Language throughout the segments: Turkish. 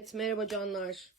Evet merhaba canlar.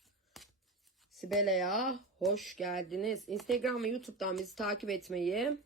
Sibela'ya hoş geldiniz. Instagram ve YouTube'dan bizi takip etmeyi,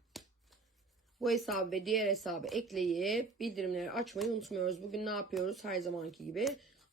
bu hesabı ve diğer hesabı ekleyip bildirimleri açmayı unutmuyoruz. Bugün ne yapıyoruz? Her zamanki gibi.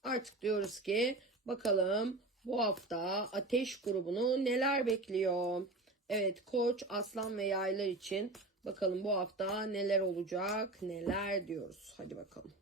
Artık diyoruz ki bakalım bu hafta ateş grubunu neler bekliyor? Evet koç, aslan ve yaylar için bakalım bu hafta neler olacak neler diyoruz. Hadi bakalım.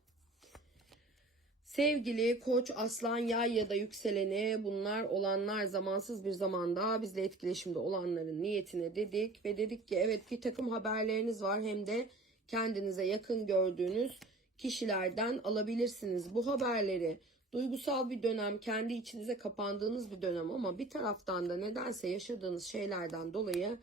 Sevgili koç, aslan, yay ya da yükseleni bunlar olanlar zamansız bir zamanda bizle etkileşimde olanların niyetine dedik ve dedik ki evet bir takım haberleriniz var hem de kendinize yakın gördüğünüz kişilerden alabilirsiniz. Bu haberleri duygusal bir dönem, kendi içinize kapandığınız bir dönem ama bir taraftan da nedense yaşadığınız şeylerden dolayı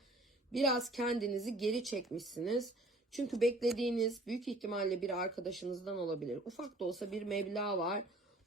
biraz kendinizi geri çekmişsiniz. Çünkü beklediğiniz büyük ihtimalle bir arkadaşınızdan olabilir. Ufak da olsa bir meblağ var.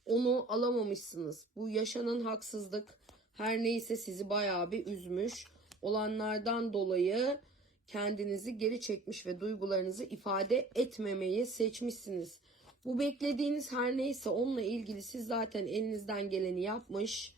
Onu alamamışsınız. Bu yaşanan haksızlık her neyse sizi bayağı bir üzmüş. Olanlardan dolayı kendinizi geri çekmiş ve duygularınızı ifade etmemeyi seçmişsiniz. Bu beklediğiniz her neyse onunla ilgili siz zaten elinizden geleni yapmış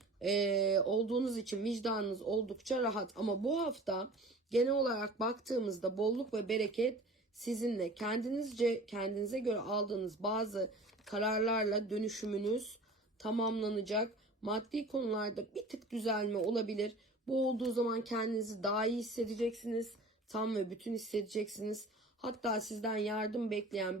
e, olduğunuz için vicdanınız oldukça rahat. Ama bu hafta genel olarak baktığımızda bolluk ve bereket sizinle kendinizce kendinize göre aldığınız bazı kararlarla dönüşümünüz tamamlanacak. Maddi konularda bir tık düzelme olabilir. Bu olduğu zaman kendinizi daha iyi hissedeceksiniz. Tam ve bütün hissedeceksiniz. Hatta sizden yardım bekleyen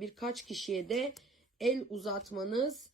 birkaç kişiye de el uzatmanız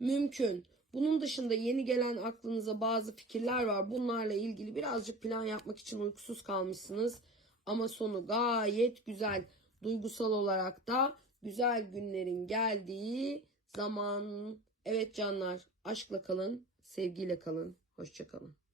mümkün. Bunun dışında yeni gelen aklınıza bazı fikirler var. Bunlarla ilgili birazcık plan yapmak için uykusuz kalmışsınız. Ama sonu gayet güzel. Duygusal olarak da güzel günlerin geldiği zaman. Evet canlar aşkla kalın, sevgiyle kalın. Hoşçakalın.